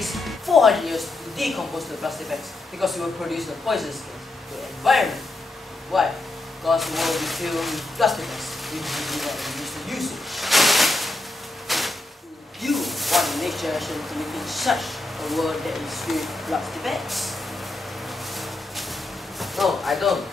takes 400 years to decompose the plastic bags because it will produce the poisonous gas to the environment. Why? Because the world will be filled with plastic bags if we do not reduce the usage. You want the next generation to live in such a world that is filled with plastic bags? No, I don't.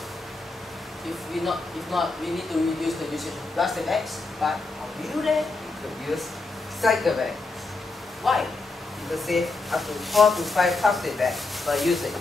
If we not, if not, we need to reduce the usage of plastic bags. But how do we do that? You could use cycle bags. Why? You could save up to 4 to 5 plastic bags per usage.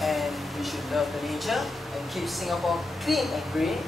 And we should love the nature and keep Singapore clean and green.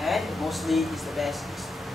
And mostly is the best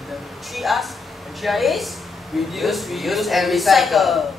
the three R's. And three R is Reduce, reuse, and recycle.